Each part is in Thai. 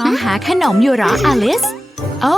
มองหาขนมอยู่หรออลิส โอ้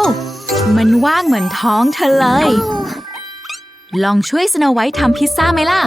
มันว่างเหมือนท้องเธอเลย ลองช่วยสโนไวท์ทำพิซซ่าไหมล่ะ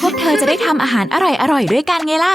พวกเธอจะได้ทำอาหารอร่อยๆด้วยกันไงล่ะ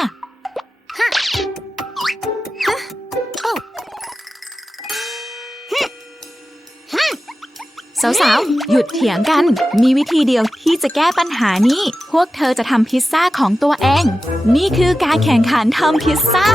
สาวๆ หยุดเถียงกัน มีวิธีเดียวที่จะแก้ปัญหานี้ พวกเธอจะทำพิซซ่าของตัวเอง นี่คือการแข่งขันทำพิซซ่า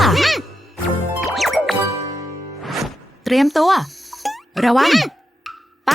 เตรียมตัว ระวัง ไป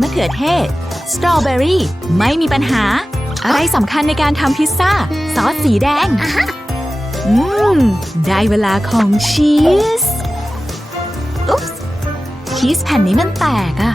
มะเขือเทศ สตรอเบอรี่ ไม่มีปัญหา อะไรสำคัญในการทำพิซซ่า ซอสสีแดง อืม ได้เวลาของชีสอุ๊บชีสแผ่นนี้มันแตกอะ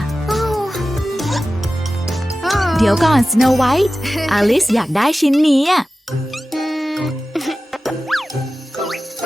เดี๋ยวก่อนสโนไวท์อลิสอยากได้ชิ้นนี้อะ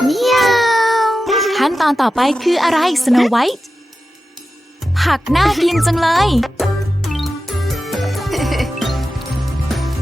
เมียวขั้นตอนต่อไปคืออะไรสโนไวท์ผักน่ากินจังเลย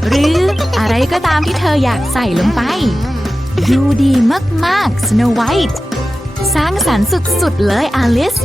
หรืออะไรก็ตามที่เธออยากใส่ลงไป ดูดีมากๆสโนไวท์สร้างสรรค์สุด ๆ เลยอลิส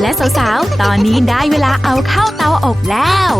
และสาว ๆ ตอนนี้ได้เวลาเอาเข้าเตาอบแล้ว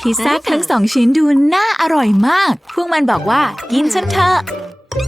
พิซซ่าทั้งสองชิ้นดูน่าอร่อยมาก พวกมันบอกว่ากินฉันเถอะ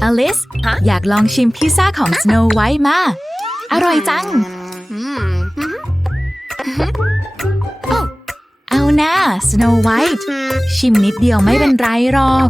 อลิสฮะอยากลองชิมพิซซ่าของสโนไวท์มา อร่อยจัง เอาหน้าสโนไวท์ชิมนิดเดียวไม่เป็นไรหรอก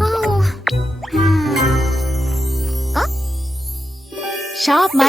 ชอบไหม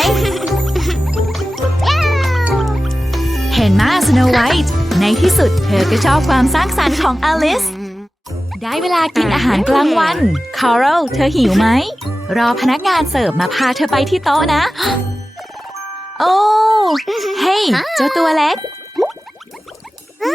เห็นมาสโนไวท์ ในที่สุด เธอก็ชอบความสร้างสรรค์ของอลิส ได้เวลากินอาหารกลางวันคาร์ลเธอหิวไหม รอพนักงานเสิร์ฟมาพาเธอไปที่โต๊ะนะ โอ้ เฮ้ยเจ้าตัวเล็ก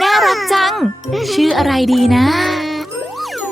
น่ารักจัง ชื่ออะไรดีนะ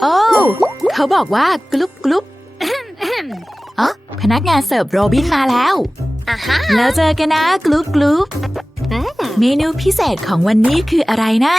โอ้ เขาบอกว่ากลุบกลุบอ๋อพนักงานเสิร์ฟโรบินมาแล้ว แล้วเจอกันนะกลุบกลุบ เมนูพิเศษของวันนี้คืออะไรนะ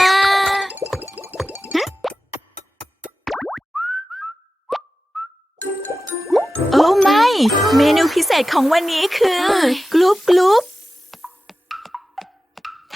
โอ้ไม่ เมนูพิเศษของวันนี้คือกลุบกลุบ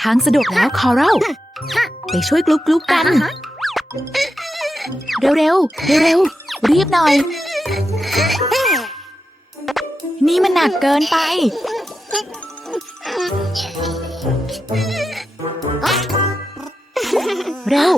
ทางสะดวกแล้วคอรัลไปช่วยกลุบกลุบกัน เร็วเร็วเร็วเร็วๆรีบหน่อย นี่มันหนักเกินไป เร็ว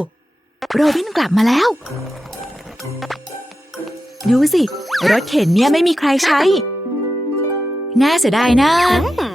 โรบินกลับมาแล้ว ดูสิ รถเข็นเนี่ยไม่มีใครใช้ น่าเสียดายนะ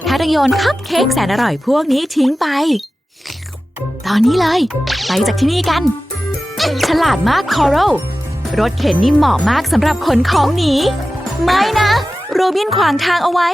ถ้าต้องโยนคัพเค้กแสนอร่อยพวกนี้ทิ้งไป ตอนนี้เลย ไปจากที่นี่กัน ฉลาดมากคอรัลรถเข็นนี่เหมาะมากสำหรับขนของหนี ไม่นะ โรบินขวางทางเอาไว้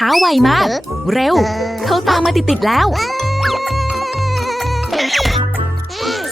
เท้าไวมาก เร็ว เขาตามมาติดๆแล้ว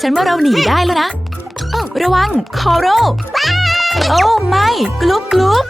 ฉันว่าเราหนีได้แล้วนะ ระวัง คอรัลโอ้ไม่ กลุบกลุบ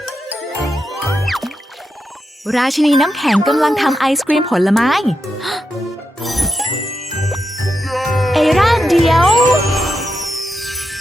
ราชินีน้ำแข็งกำลังทำไอศกรีมผลไม้ เอร่าเดียว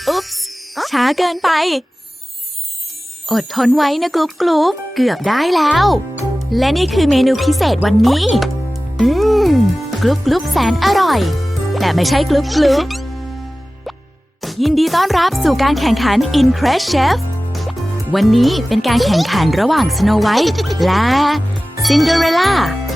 อุ๊ปส์ช้าเกินไป อดทนไว้นะกลุบกลุบเกือบได้แล้ว และนี่คือเมนูพิเศษวันนี้ อืม กลุบกลุบแสนอร่อย แต่ไม่ใช่กลุบกลุบยินดีต้อนรับสู่การแข่งขัน Incred Chef วันนี้เป็นการแข่งขันระหว่าง Snow White และ Cinderella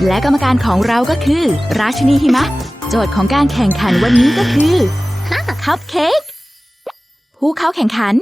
และกรรมการของเราก็คือ ราชินีหิมะ โจทย์ของการแข่งขันวันนี้ก็คือคัพเค้กผู้เข้าแข่งขัน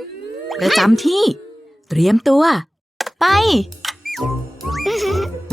ประจำที่ เตรียมตัว ไป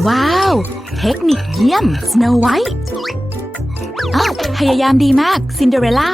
ว้าว เทคนิคเยี่ยม Snow White อ้าวพยายามดีมาก Cinderella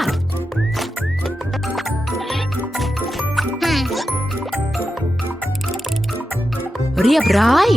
เรียบร้อย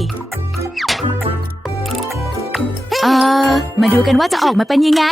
เอ่อ มาดูกันว่าจะออกมาเป็นยังไง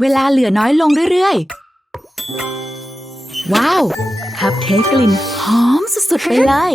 เวลาเหลือน้อยลงเรื่อยๆ ว้าว คัพเค้กกลิ่นหอมสุดๆ ไปเลย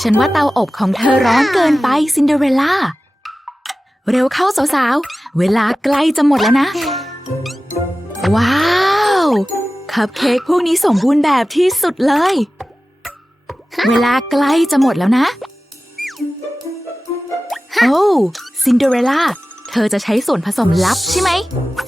ฉันว่าเตาอบของเธอร้อนเกินไปซินเดอเรลล่า เร็วเข้าสาวๆ เวลาใกล้จะหมดแล้วนะ ว้าวคัพเค้กพวกนี้สมบูรณ์แบบที่สุดเลย เวลาใกล้จะหมดแล้วนะ โอ้ซินเดอเรลล่า เธอจะใช้ส่วนผสมลับใช่ไหม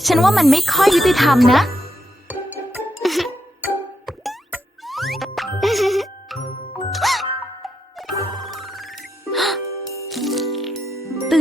ฉันว่ามันไม่ค่อยยุติธรรมนะ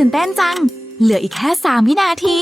ตื่นเต้นจัง เหลืออีกแค่สามวินาที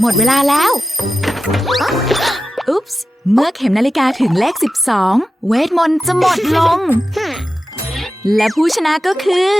หมดเวลาแล้ว อุ๊ปส์ เมื่อเข็มนาฬิกาถึงเลข 12 เวทมนต์จะหมดลง และผู้ชนะก็คือ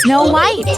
Snow White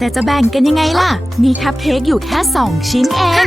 แต่จะแบ่งกันยังไงล่ะ มีคัพเค้กอยู่แค่สองชิ้นเอง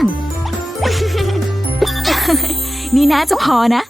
นี่น่าจะพอนะ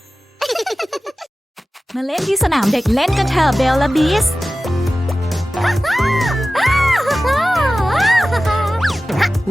มาเล่นที่สนามเด็กเล่นกันเถอะเบลและบีส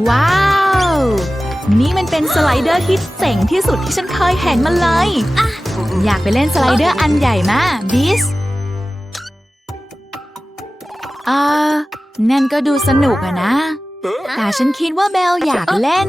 ว้าว นี่มันเป็นสไลเดอร์ที่เจ๋งที่สุดที่ฉันเคยเห็นมาเลย อยากไปเล่นสไลเดอร์อันใหญ่มาบีสอ่า นั่นก็ดูสนุกอะนะ แต่ฉันคิดว่าเบลอยากเล่น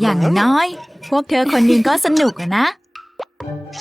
อย่างน้อย พวกเธอคนหนึงก็สนุกอะนะ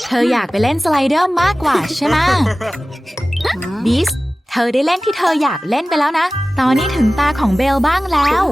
เธออยากไปเล่นสไลเดอร์มากกว่าใช่ไหมบิส เธอได้เล่นที่เธออยากเล่นไปแล้วนะ ตอนนี้ถึงตาของเบลบ้างแล้ว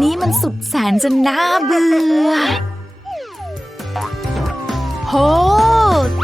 นี่มันสุดแสนจะน่าเบื่อ โห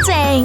เจ๋ง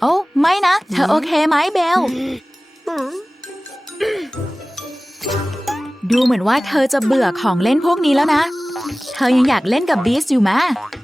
โอ้ไม่นะ เธอโอเคไหมเบล ดูเหมือนว่าเธอจะเบื่อของเล่นพวกนี้แล้วนะ เธอยังอยากเล่นกับบีสอยู่มะบี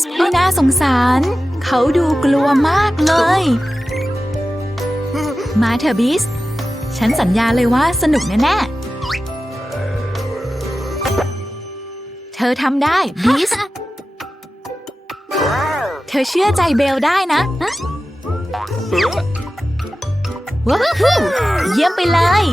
สพี่น่าสงสาร เขาดูกลัวมากเลย มาเถอะบีส ฉันสัญญาเลยว่าสนุกแน่ๆ เธอทำได้บีส เธอเชื่อใจเบลได้นะว้าวเยี่ยมไปเลย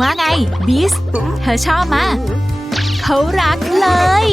ว่าไงบีสเธอชอบมาเขารักเลย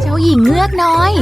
เจ้าหญิงเงือกน้อย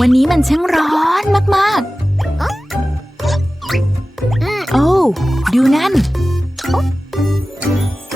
วันนี้มันช่างร้อนมากๆ โอ้ดูนั่น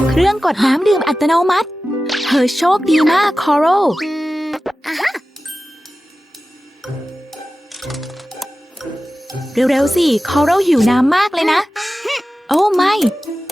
เครื่องกดน้ำดื่มอัตโนมัติเธอโชคดีมากคอโรเร็วๆสิคอโรหิวน้ำมากเลยนะ โอ้ไม่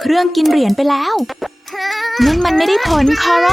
เครื่องกินเหรียญไปแล้วนั่นมันไม่ได้ผลคอโร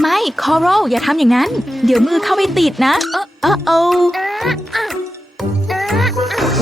ไม่คอโรอย่าทำอย่างนั้น เดี๋ยวมือเข้าไปติดนะ เออเออโอ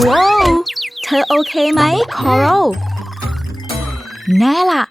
ว้าวเธอโอเคไหมคอโรแน่ล่ะ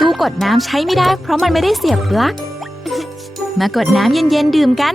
ตู้กดน้ำใช้ไม่ได้ เพราะมันไม่ได้เสียบปลั๊กมากดน้ำเย็นๆดื่มกัน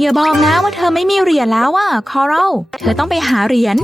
อย่าบอกนะว่าเธอไม่มีเหรียญแล้วอะคอรัลเธอต้องไปหาเหรียญ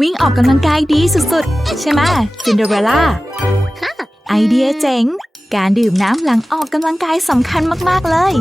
วิ่งออกกำลังกายดีสุดๆ ใช่ไหมซินเดอเรลล่าไอเดียเจ๋ง การดื่มน้ำหลังออกกำลังกายสำคัญมากๆเลย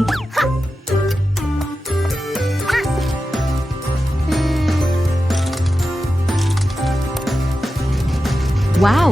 ว้าว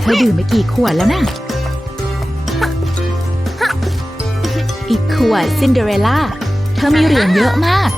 เธอดื่มไปกี่ขวดแล้วนะ อีกขวดซินเดอเรลล่า เธอมีเหรียญเยอะมาก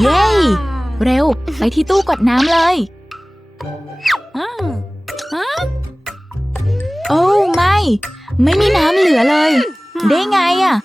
เย้ เร็ว ไปที่ตู้กดน้ำเลย โอ้ไม่ ไม่มีน้ำเหลือเลย ได้ไงอะ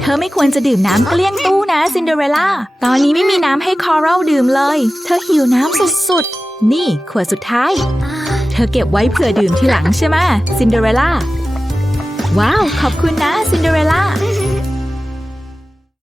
เธอไม่ควรจะดื่มน้ำเกลี้ยงตู้นะซินเดอเรลล่า ตอนนี้ไม่มีน้ำให้คอรัลดื่มเลย เธอหิวน้ำสุดๆ นี่ขวดสุดท้าย ธอเก็บไว้เผื่อดื่มทีหลังใช่ไหมซินเดอเรลล่า ว้าว ขอบคุณนะซินเดอเรลล่า